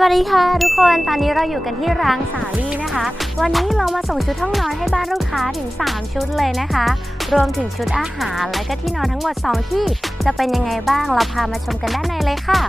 สวัสดีค่ะทุกคนตอนนี้เราอยู่กันที่ร้างสาลี่นะคะ วันนี้เรามาส่งชุดห้องนอนให้บ้านลูกค้าถึง 3 ชุดเลยนะคะ รวมถึงชุดอาหารและก็ที่นอนทั้งหมด 2 ที่ จะเป็นยังไงบ้างเราพามาชมกันด้านในเลยค่ะ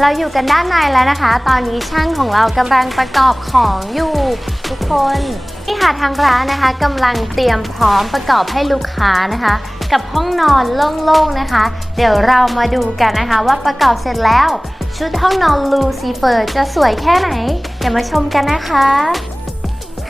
เราอยู่กันด้านในแล้วนะคะ ตอนนี้ช่างของเรากำลังประกอบของอยู่ทุกคนนี่ค่ะทางร้านนะคะกำลังเตรียมพร้อมประกอบให้ลูกค้านะคะ กับห้องนอนโล่งๆนะคะ เดี๋ยวเรามาดูกันนะคะ ว่าประกอบเสร็จแล้ว ชุดห้องนอนลูซีเฟอร์จะสวยแค่ไหน เดี๋ยวมาชมกันนะคะ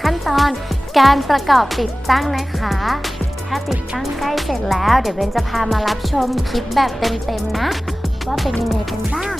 ขั้นตอนการประกอบติดตั้งนะคะ ถ้าติดตั้งใกล้เสร็จแล้ว เดี๋ยวเบนจะพามารับชมคลิปแบบเต็มๆนะ ว่าเป็นยังไงกันบ้าง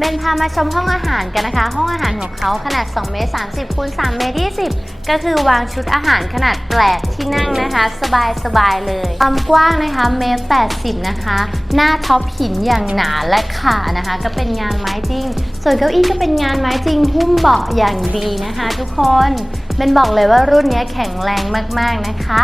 เบนพามาชมห้องอาหารกันนะคะ ห้องอาหารของเขาขนาด 2 เมตร 30คูณ3เมตร20 ก็คือวางชุดอาหารขนาดแปลกที่นั่งนะคะ สบายสบายเลยความกว้างนะคะเมตร80 นะคะ หน้าท็อปหินอย่างหนาและขานะคะ ก็เป็นงานไม้จริง ส่วนเก้าอี้ก็เป็นงานไม้จริง หุ้มเบาะอย่างดีนะคะ ทุกคนเบนบอกเลยว่ารุ่นนี้แข็งแรงมากๆนะคะ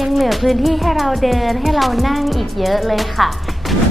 ยังเหลือพื้นที่ให้เราเดินให้เรานั่งอีกเยอะเลยค่ะ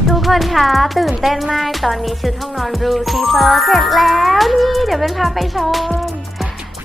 ทุกคนคะตื่นเต้นมากตอนนี้ชุดห้องนอนรูซีเฟอร์เสร็จแล้วนี่ เดี๋ยวเป็นพาไปชม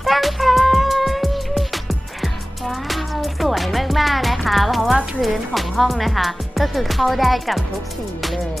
จังทันว้าวสวยมากๆนะคะ เพราะว่าพื้นของห้องนะคะ ก็คือเข้าได้กับทุกสีเลย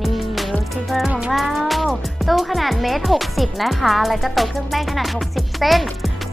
นี่รูซีเฟอร์ของเราตู้ขนาดเมตร 60 นะคะ แล้วก็โต๊ะเครื่องแป้งขนาด 60 เส้น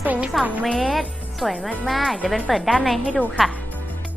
สูง 2 เมตร สวยมากๆ เดี๋ยวเป็นเปิดด้านในให้ดูค่ะ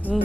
นี่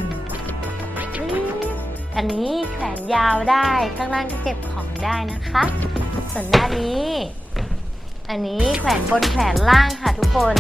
อันนี้แขวนยาวได้ข้างล่างก็เก็บของได้นะคะ ส่วนด้านนี้ อันนี้แขวนบนแขวนล่างค่ะทุกคน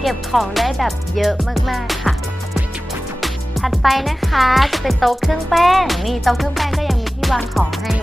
เก็บของได้แบบเยอะมากๆค่ะ ถัดไปนะคะจะเป็นโต๊ะเครื่องแป้งนี่โต๊ะเครื่องแป้งก็ยังมีที่วางของให้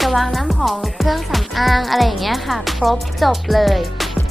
จะวางน้ำหอมเครื่องสำอางอะไรอย่างเงี้ยค่ะ ครบจบเลย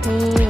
นี่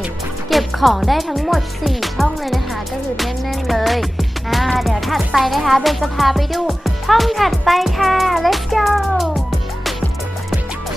เก็บของได้ทั้งหมด 4 ช่องเลยนะคะ ก็คือแน่นๆเลยอ่าเดี๋ยวถัดไปนะคะเบนจะพาไปดู ห้องถัดไปค่ะ let's go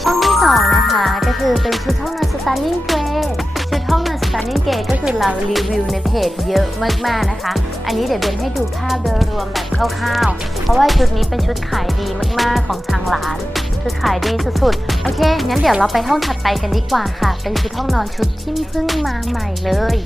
ห้องที่สองนะคะ ก็คือเป็นชุดห้องนอน stunning grade ชุดห้องนอน stunning grade ก็คือเรารีวิวในเพจเยอะมากๆนะคะ อันนี้เดี๋ยวเบนให้ดูภาพโดยรวมแบบคร่าวๆ เพราะว่าชุดนี้เป็นชุดขายดีมากๆของทางร้าน คือขายดีสุดๆ โอเค งั้นเดี๋ยวเราไปห้องถัดไปกันดีกว่าค่ะ เป็นชุดห้องนอนชุดที่เพิ่งมาใหม่เลย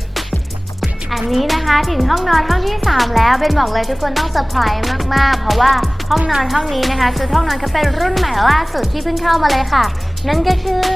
อันนี้นะคะถึงห้องนอนห้องที่ 3 แล้วเป็นบอกเลยทุกคนต้องเซอร์ไพรส์มากๆ เพราะว่าห้องนอนห้องนี้นะคะชุดห้องนอนเขาเป็นรุ่นใหม่ล่าสุดที่เพิ่งเข้ามาเลยค่ะ นั่นก็คือ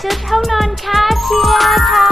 ชุดห้องนอนคาเทียค่ะ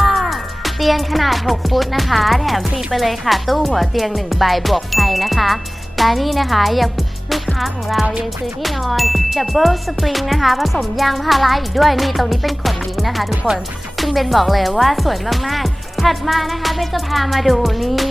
เตียงขนาด 6 ฟุตนะคะ แถมฟรีไปเลยค่ะ ตู้หัวเตียง 1 ใบบวกไฟนะคะและนี่นะคะยังลูกค้าของเรายังซื้อที่นอนดับเบิลสปริงนะคะ ผสมยางพาราอีกด้วยนี่ตรงนี้เป็นขนวิงนะคะ ทุกคน ซึ่งเบนบอกเลยว่าสวยมากๆ ถัดมานะคะเบนจะพามาดูนี่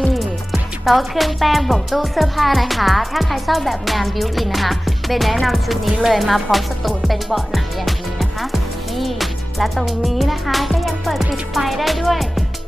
โต๊ะเครื่องแป้งบวกตู้เสื้อผ้านะคะ ถ้าใครชอบแบบงานบิวอินนะคะเบนแนะนำชุดนี้เลยมาพร้อมสตูนเป็นเบาะหนังอย่างดีนะคะ นี่และตรงนี้นะคะก็ยังเปิดปิดไฟได้ด้วย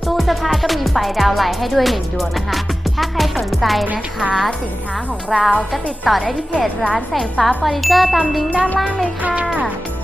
ตู้เสื้อผ้าก็มีไฟดาวไลท์ให้ด้วยหนึ่งดวงนะคะ ถ้าใครสนใจนะคะสินค้าของเราก็ติดต่อได้ที่เพจร้านแสงฟ้าเฟอร์นิเจอร์ตามลิงก์ด้านล่างเลยค่ะ